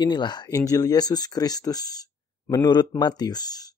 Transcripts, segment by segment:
Inilah Injil Yesus Kristus menurut Matius,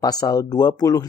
pasal 25.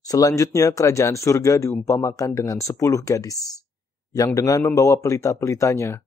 Selanjutnya kerajaan surga diumpamakan dengan sepuluh gadis, yang dengan membawa pelita-pelitanya,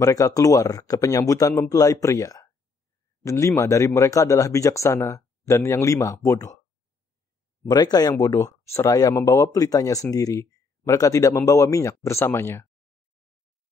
mereka keluar ke penyambutan mempelai pria. Dan lima dari mereka adalah bijaksana, dan yang lima bodoh. Mereka yang bodoh, seraya membawa pelitanya sendiri, mereka tidak membawa minyak bersamanya.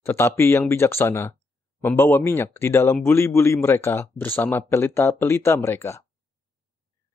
Tetapi yang bijaksana, membawa minyak di dalam buli-buli mereka bersama pelita-pelita mereka.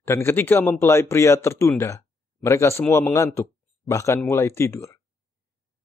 Dan ketika mempelai pria tertunda, mereka semua mengantuk, bahkan mulai tidur.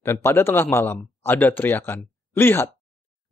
Dan pada tengah malam ada teriakan, Lihat,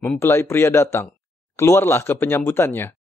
mempelai pria datang, keluarlah ke penyambutannya.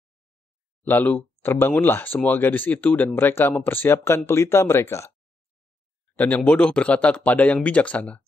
Lalu terbangunlah semua gadis itu dan mereka mempersiapkan pelita mereka. Dan yang bodoh berkata kepada yang bijaksana,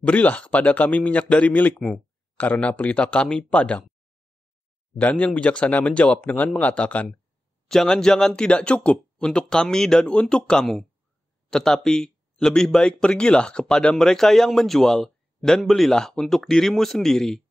Berilah kepada kami minyak dari milikmu, karena pelita kami padam. Dan yang bijaksana menjawab dengan mengatakan, Jangan-jangan tidak cukup untuk kami dan untuk kamu. Tetapi lebih baik pergilah kepada mereka yang menjual dan belilah untuk dirimu sendiri.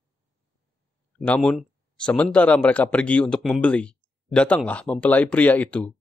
Namun, sementara mereka pergi untuk membeli, datanglah mempelai pria itu.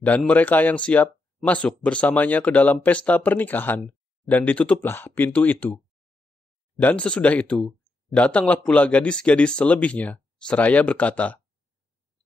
Dan mereka yang siap masuk bersamanya ke dalam pesta pernikahan, dan ditutuplah pintu itu. Dan sesudah itu, Datanglah pula gadis-gadis selebihnya, seraya berkata,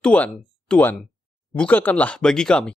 Tuan, Tuan, bukakanlah bagi kami.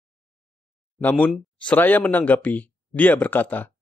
Namun, seraya menanggapi, dia berkata,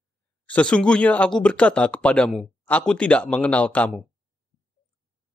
Sesungguhnya aku berkata kepadamu, aku tidak mengenal kamu.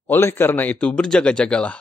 Oleh karena itu berjaga-jagalah,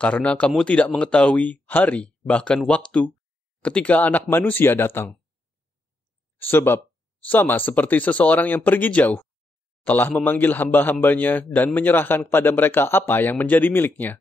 karena kamu tidak mengetahui hari, bahkan waktu, ketika anak manusia datang. Sebab, sama seperti seseorang yang pergi jauh, telah memanggil hamba-hambanya dan menyerahkan kepada mereka apa yang menjadi miliknya.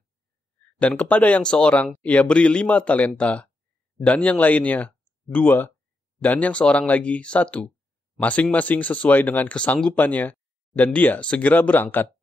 Dan kepada yang seorang ia beri lima talenta, dan yang lainnya dua, dan yang seorang lagi satu, masing-masing sesuai dengan kesanggupannya, dan dia segera berangkat.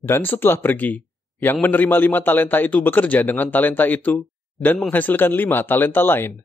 Dan setelah pergi, yang menerima lima talenta itu bekerja dengan talenta itu dan menghasilkan lima talenta lain.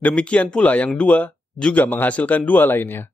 Demikian pula yang dua juga menghasilkan dua lainnya.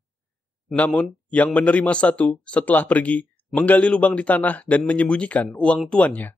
Namun, yang menerima satu setelah pergi menggali lubang di tanah dan menyembunyikan uang tuannya.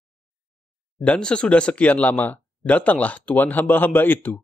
Dan sesudah sekian lama, datanglah tuan hamba-hamba itu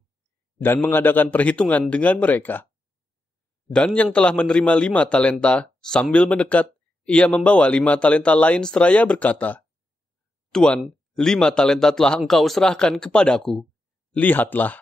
dan mengadakan perhitungan dengan mereka. Dan yang telah menerima lima talenta, sambil mendekat, ia membawa lima talenta lain seraya berkata, Tuan, lima talenta telah engkau serahkan kepadaku. Lihatlah,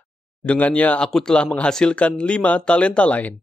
dengannya aku telah menghasilkan lima talenta lain.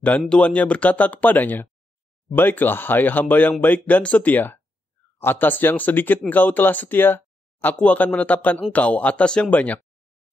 Dan tuannya berkata kepadanya, Baiklah, hai hamba yang baik dan setia. Atas yang sedikit engkau telah setia, aku akan menetapkan engkau atas yang banyak.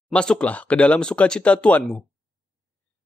Masuklah ke dalam sukacita tuanmu.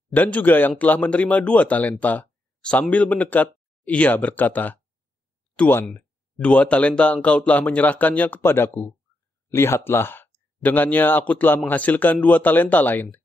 Dan juga yang telah menerima dua talenta, sambil mendekat, ia berkata, Tuan, dua talenta engkau telah menyerahkannya kepadaku. Lihatlah, dengannya aku telah menghasilkan dua talenta lain.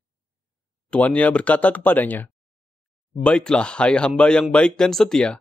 Tuannya berkata kepadanya, Baiklah, hai hamba yang baik dan setia.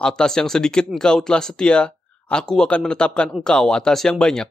Atas yang sedikit engkau telah setia, aku akan menetapkan engkau atas yang banyak.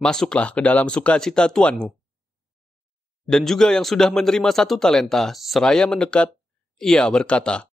Masuklah ke dalam sukacita Tuanmu. Dan juga yang sudah menerima satu talenta, seraya mendekat, ia berkata,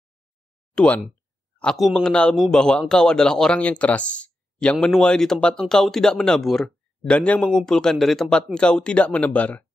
Tuan, aku mengenalmu bahwa engkau adalah orang yang keras, yang menuai di tempat engkau tidak menabur, dan yang mengumpulkan dari tempat engkau tidak menebar.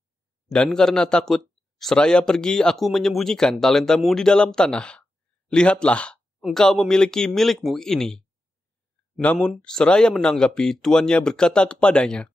Dan karena takut, Seraya pergi aku menyembunyikan talentamu di dalam tanah. Lihatlah, engkau memiliki milikmu ini. Namun, seraya menanggapi, tuannya berkata kepadanya,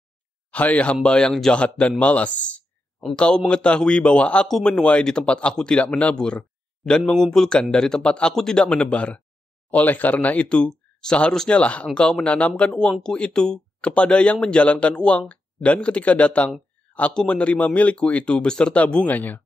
Hai hamba yang jahat dan malas, engkau mengetahui bahwa aku menuai di tempat aku tidak menabur, dan mengumpulkan dari tempat aku tidak menebar. Oleh karena itu, seharusnya lah engkau menanamkan uangku itu kepada yang menjalankan uang, dan ketika datang, aku menerima milikku itu beserta bunganya.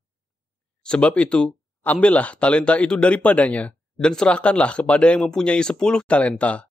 Sebab itu, ambillah talenta itu daripadanya, dan serahkanlah kepada yang mempunyai sepuluh talenta.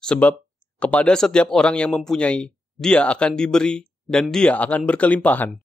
Sebab, kepada setiap orang yang mempunyai, dia akan diberi, dan dia akan berkelimpahan.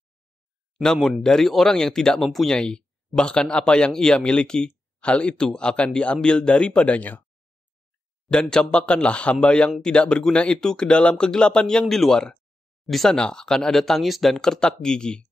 Namun, dari orang yang tidak mempunyai, bahkan apa yang ia miliki, hal itu akan diambil daripadanya. Dan campakkanlah hamba yang tidak berguna itu ke dalam kegelapan yang di luar, di sana akan ada tangis dan kertak gigi.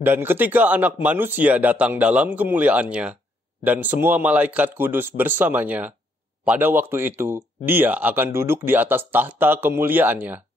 Dan ketika anak manusia datang dalam kemuliaannya, dan semua malaikat kudus bersamanya, pada waktu itu dia akan duduk di atas tahta kemuliaannya.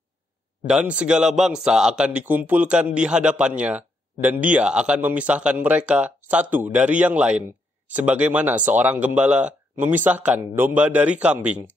Dan segala bangsa akan dikumpulkan di hadapannya, dan dia akan memisahkan mereka satu dari yang lain, sebagaimana seorang gembala memisahkan domba dari kambing.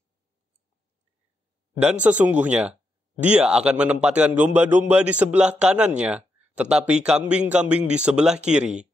Dan sesungguhnya, dia akan menempatkan domba-domba di sebelah kanannya, tetapi kambing-kambing di sebelah kiri.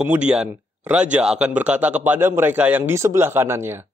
Kemudian, Raja akan berkata kepada mereka yang di sebelah kanannya,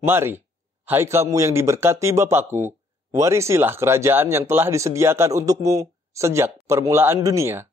Mari, hai kamu yang diberkati Bapakku, warisilah kerajaan yang telah disediakan untukmu sejak permulaan dunia.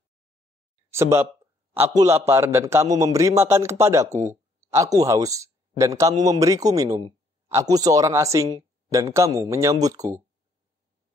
Sebab aku lapar dan kamu memberi makan kepadaku, aku haus dan kamu memberiku minum, aku seorang asing dan kamu menyambutku.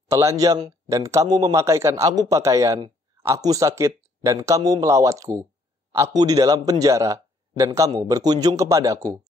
Telanjang dan kamu memakaikan aku pakaian, aku sakit dan kamu melawatku, aku di dalam penjara dan kamu berkunjung kepadaku.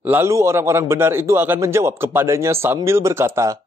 Lalu orang-orang benar itu akan menjawab kepadanya sambil berkata,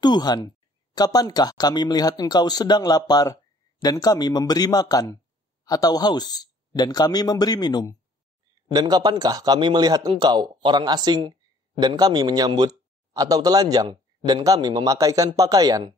Tuhan, kapankah kami melihat engkau sedang lapar, dan kami memberi makan, atau haus, dan kami memberi minum? Dan kapankah kami melihat engkau, orang asing, dan kami menyambut, atau telanjang, dan kami memakaikan pakaian?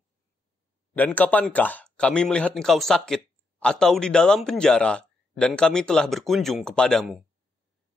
Dan kapankah kami melihat engkau sakit, atau di dalam penjara, dan kami telah berkunjung kepadamu.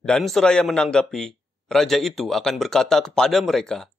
Dan seraya menanggapi, raja itu akan berkata kepada mereka,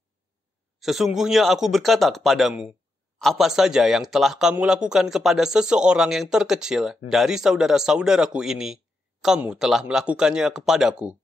Sesungguhnya aku berkata kepadamu, apa saja yang telah kamu lakukan kepada seseorang yang terkecil dari saudara-saudaraku ini, kamu telah melakukannya kepadaku.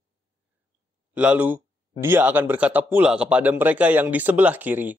Lalu, dia akan berkata pula kepada mereka yang di sebelah kiri,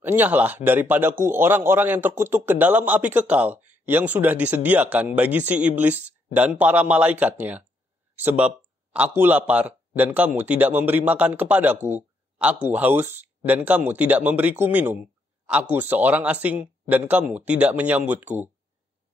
Enyahlah daripadaku orang-orang yang terkutuk ke dalam api kekal yang sudah disediakan bagi si iblis dan para malaikatnya. Sebab aku lapar dan kamu tidak memberi makan kepadaku. Aku haus dan kamu tidak memberiku minum. Aku seorang asing dan kamu tidak menyambutku.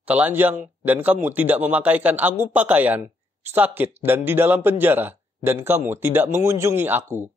Telanjang dan kamu tidak memakaikan aku pakaian. Sakit dan di dalam penjara dan kamu tidak mengunjungi aku.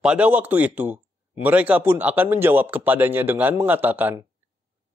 Pada waktu itu, mereka pun akan menjawab kepadanya dengan mengatakan,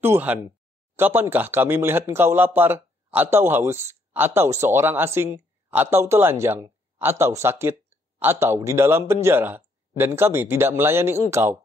Tuhan, kapankah kami melihat engkau lapar atau haus, atau seorang asing, atau telanjang, atau sakit, atau di dalam penjara, dan kami tidak melayani engkau.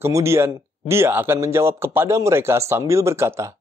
Kemudian dia akan menjawab kepada mereka sambil berkata,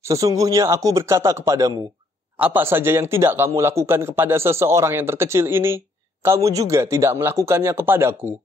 Sesungguhnya aku berkata kepadamu, apa saja yang tidak kamu lakukan kepada seseorang yang terkecil ini, kamu juga tidak melakukannya kepadaku.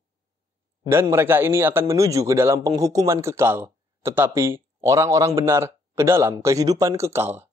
Dan mereka ini akan menuju ke dalam penghukuman kekal, tetapi orang-orang benar ke dalam kehidupan kekal.